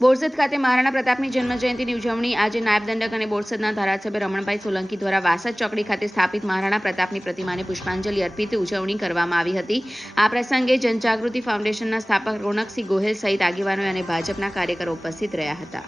બોરસદ ખાતે મહારાણા પ્રતાપની જન્મજયંતિની ઉજવણી આજે નાયબ દંડક અને બોરસદના ધારાસભ્ય રમણભાઈ સોલંકી દ્વારા વાસદ ચોકડી ખાતે સ્થાપિત મહારાણા પ્રતાપની પ્રતિમાને પુષ્પાંજલિ અર્પિત ઉજવણી કરવામાં આવી હતી. આ પ્રસંગે જનજાગૃતિ ફાઉન્ડેશનના સ્થાપક રોનકસિંહ ગોહેલ સહિત આગેવાનો અને ભાજપના કાર્યકરો ઉપસ્થિત રહ્યા હતા.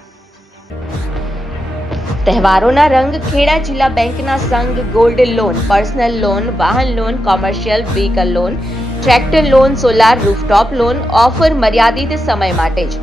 તહેવારોના રંગ ખેડા જિલ્લા બેંકના સંઘ ગોલ્ડ લોન, પર્સનલ લોન, વાહન loan, commercial vehicle loan, tractor loan, solar rooftop loan, offer મર્યાદિત સમય માટે જ